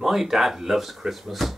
My dad loves Christmas.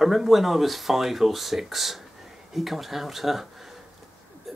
I remember when I was five or six, he got out a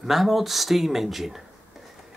Mamod steam engine.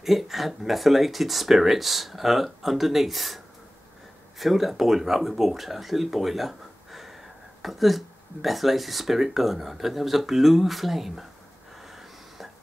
It had methylated spirits uh, underneath. Filled that boiler up with water, a little boiler, put the methylated spirit burner under, and there was a blue flame.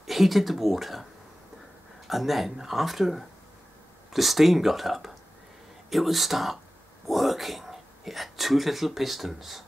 Heated the water, and then after the steam got up, it would start working. It had two little pistons.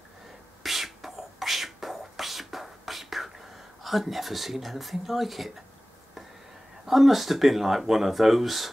I'd never seen anything like it. I must have been like one of those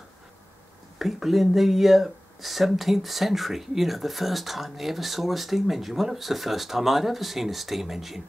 people in the uh, 17th century, you know, the first time they ever saw a steam engine. Well, it was the first time I'd ever seen a steam engine.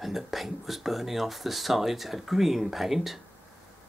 And the paint was burning off the sides. It had green paint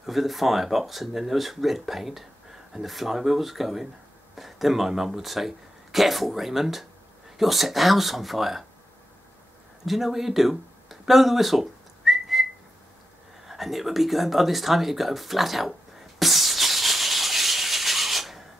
over the firebox, and then there was red paint, and the flywheel was going. Then my mum would say, Careful, Raymond, you'll set the house on fire. And you know what you'd do? Blow the whistle. And it would be going, by this time, it'd go flat out.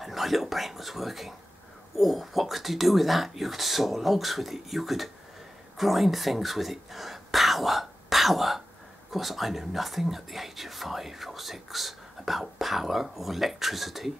And my little brain was working. Oh, what could you do with that? You could saw logs with it. You could grind things with it. Power, power. Of course, I knew nothing at the age of five or six about power or electricity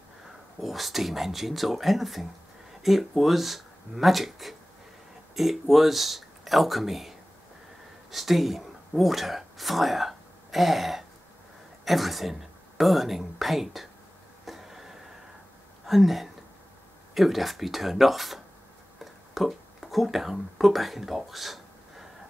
or steam engines or anything. It was magic. It was alchemy. Steam, water, fire, air, everything, burning, paint. And then it would have to be turned off, put cooled down, put back in the box.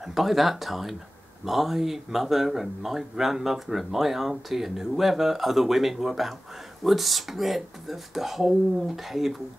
And by that time, my mother and my grandmother and my auntie and whoever other women were about would spread the, the whole table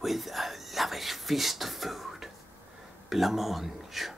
with a lavish feast of food. Blancmange,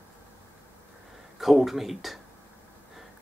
cold meat,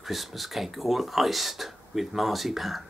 Christmas cake all iced with marzipan.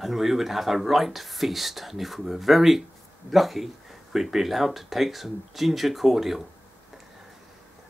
And we would have a right feast, and if we were very lucky, we'd be allowed to take some ginger cordial.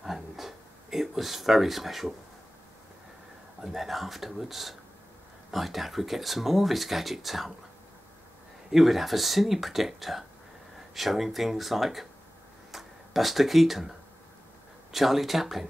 And it was very special. And then afterwards, my dad would get some more of his gadgets out. He would have a cine projector showing things like Buster Keaton, Charlie Chaplin,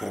on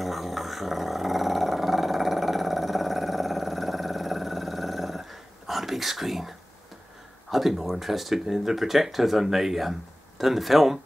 a big screen. I'd be more interested in the projector than the um, than the film.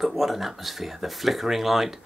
But what an atmosphere! The flickering light,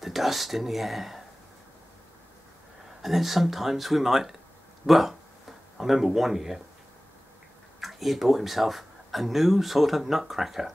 the dust in the air, and then sometimes we might. Well, I remember one year he had bought himself a new sort of nutcracker,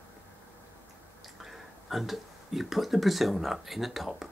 and you put the Brazil nut in the top,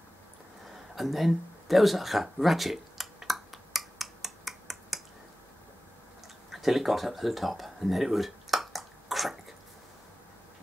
and then there was like a ratchet till it got up to the top, and then it would.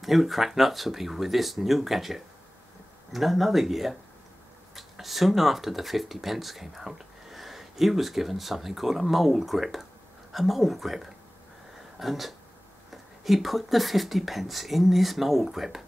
He would crack nuts for people with this new gadget. And another year, soon after the 50 pence came out, he was given something called a mole grip. A mole grip. And he put the 50 pence in this mole grip.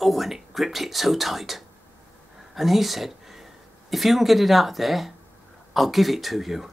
Oh, and it gripped it so tight. And he said, if you can get it out there, I'll give it to you.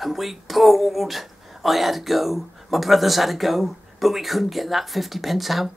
And we pulled. I had to go. My brothers had to go. But we couldn't get that 50 pence out.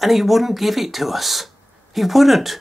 And he wouldn't give it to us. He wouldn't.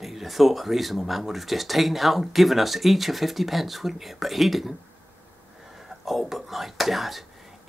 You'd have thought a reasonable man would have just taken out and given us each a 50 pence, wouldn't you? But he didn't. Oh, but my dad,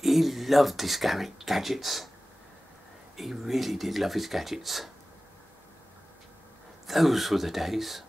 he loved his gadgets. He really did love his gadgets. Those were the days.